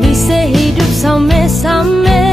Bisa hidup sama-sama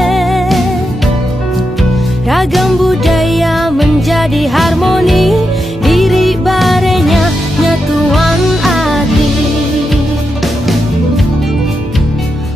Ragam budaya menjadi harmoni. Diri barenya nyatuan hati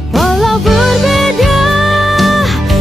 Walau berbeda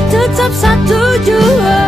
tetap satu jua.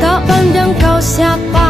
Tak pandang kau siapa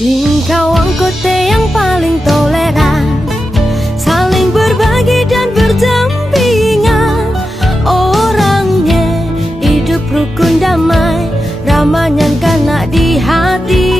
Singkawang kota yang paling toleran Saling berbagi dan berdampingan. Orangnya hidup rukun damai Ramanya kena di hati.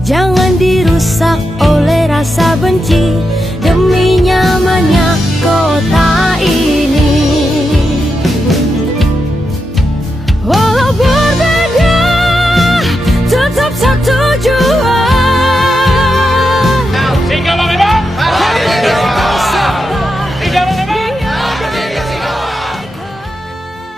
Jangan dirusak oleh rasa benci Demi